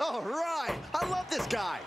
All right. I love this guy.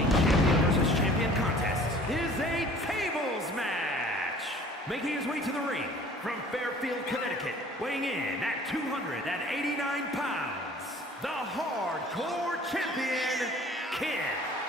following champion versus champion contest is a tables match. Making his way to the ring from Fairfield, Connecticut, weighing in at 289 pounds, the hardcore champion, Kid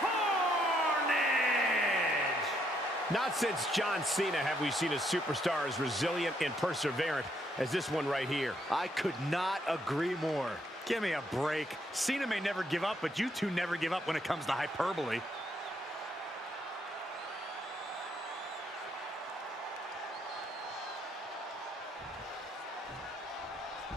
Carnage. Not since John Cena have we seen a superstar as resilient and perseverant as this one right here. I could not agree more. Give me a break. Cena may never give up, but you two never give up when it comes to hyperbole.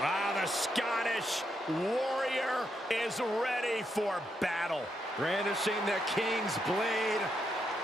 Wow, the Scottish warrior is ready for battle. Brandishing the King's blade.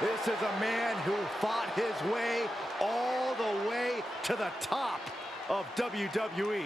This is a man who fought his way all the way to the top of. WWE.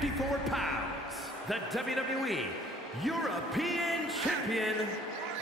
254 pounds, the WWE European Champion,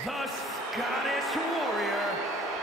the Scottish Warrior,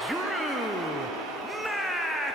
Drew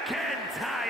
McIntyre.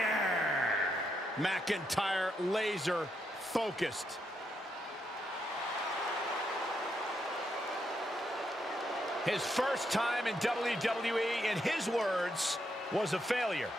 McIntyre laser focused. His first time in WWE, in his words, was a failure.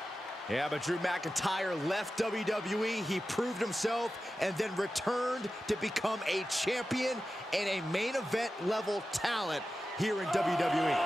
Yeah, but Drew McIntyre left WWE. He proved himself and then returned to become a champion and a main event level talent here in WWE.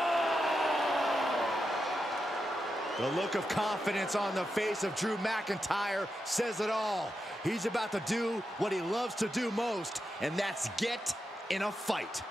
The look of confidence on the face of Drew McIntyre says it all. He's about to do what he loves to do most, and that's get in a fight.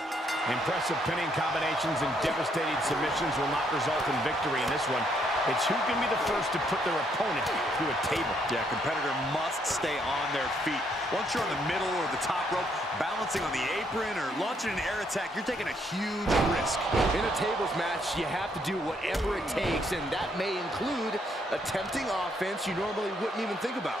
Impressive pinning combinations and devastating submissions will not result in victory in this one. It's who can be the first to put their opponent through a table. Yeah, competitor must stay on their feet. Once you're on the middle or the top rope, balancing on the apron or launching an air attack, you're taking a huge risk. In a tables match, you have to do whatever it takes, and that may include attempting offense you normally wouldn't even think about.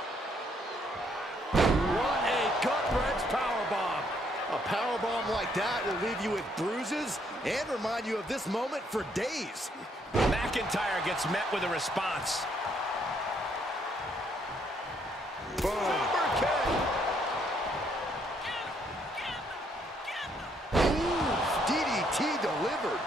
What a gut-wrench powerbomb. A powerbomb like that will leave you with bruises and remind you of this moment for days. McIntyre gets met with a response. Super kick. Ooh, DDT delivered.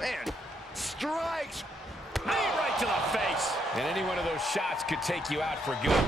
Man, strikes. Knee right to the face. And any one of those shots could take you out for good.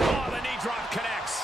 Oh, the knee drop connects.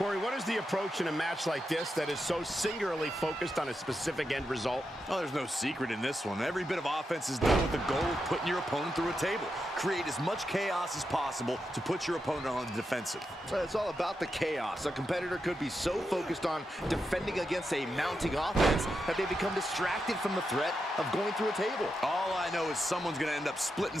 Corey, what is the approach in a match like this that is so singularly focused on a specific end result? Oh, there's no secret in this one. Every bit of offense is done with the goal of putting your opponent through a table. Create as much chaos as possible to put your opponent on the defensive. Well, It's all about the chaos. A competitor could be so focused on defending against a mounting offense that they become distracted from the threat of going through a table. All I know is someone's going to end up splitting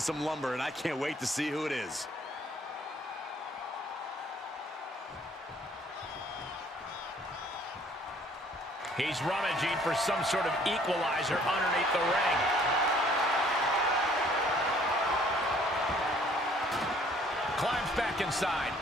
some lumber, and I can't wait to see who it is. He's rummaging for some sort of equalizer underneath the ring. Climbs back inside.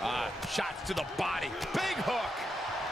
Uh, shots to the body. Big hook.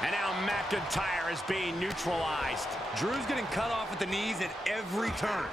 And now McIntyre is being neutralized. Drew's getting cut off at the knees at every turn.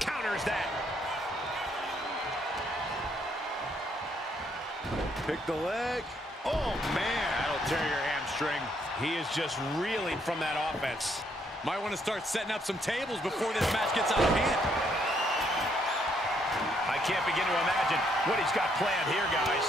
Counters that. Pick the leg. Oh, man. That'll tear your hamstring. He is just reeling from that offense. Might want to start setting up some tables before this match gets out of hand. I can't begin to imagine what he's got planned here, guys.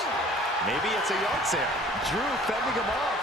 Maybe it's a yard sale. Drew fending him off.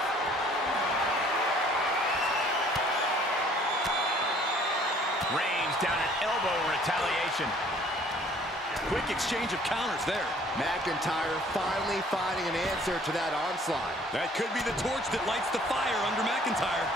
Rains down an elbow retaliation. Quick exchange of counters there. McIntyre finally finding an answer to that onslaught. That could be the torch that lights the fire under McIntyre.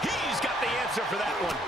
He's got the answer for that one.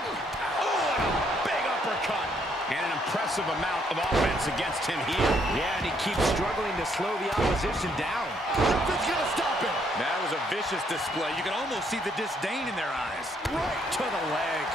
Oh, and a big uppercut. And an impressive amount of offense against him here. Yeah, and he keeps struggling to slow the opposition down. Nothing's gonna stop him. That was a vicious display. You can almost see the disdain in their eyes. Right to the leg.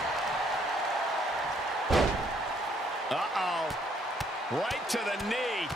Uh-oh. Right to the knee.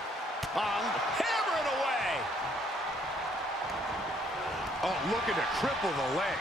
Um, hammer it away. Oh, looking to cripple the leg.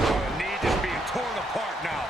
Oh, the knee just being torn apart now.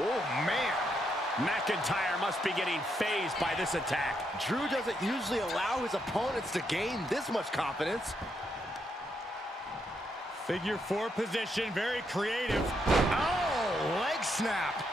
Oh, man. McIntyre must be getting fazed by this attack. Drew doesn't usually allow his opponents to gain this much confidence. Figure four position, very creative. Oh, leg snap.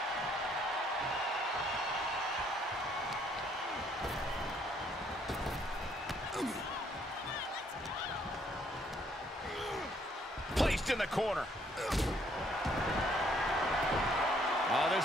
Placed in the corner.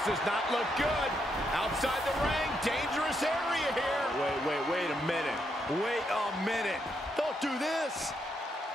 This does not look good. Outside the ring, dangerous area here. Wait, wait, wait a minute. Wait a minute. Don't do this.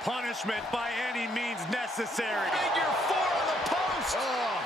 Punishment by any means necessary. Figure four on the post. Oh,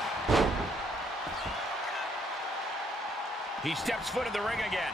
He steps foot in the ring again.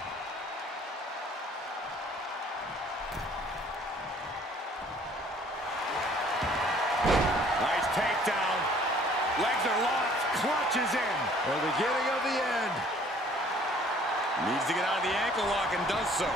Nice takedown. Legs are locked. Clutches in. the beginning of the end. Needs to get out of the ankle lock and does so.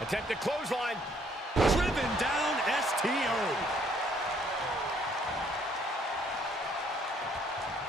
Attempted clothesline. Driven down STO.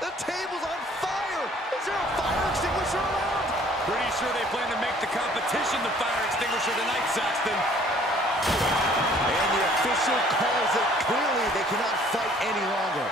The table's on fire. Is there a fire extinguisher around? Pretty sure they plan to make the competition the fire extinguisher tonight, Saxton. And the official calls it clearly they cannot fight any longer.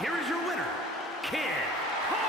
Here is your winner, Kid Carnage!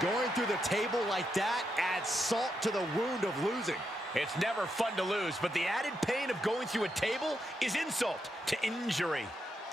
Going through the table like that adds salt to the wound of losing. It's never fun to lose, but the added pain of going through a table is insult to injury.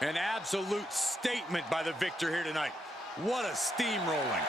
An absolute statement by the victor here tonight. What a steamrolling.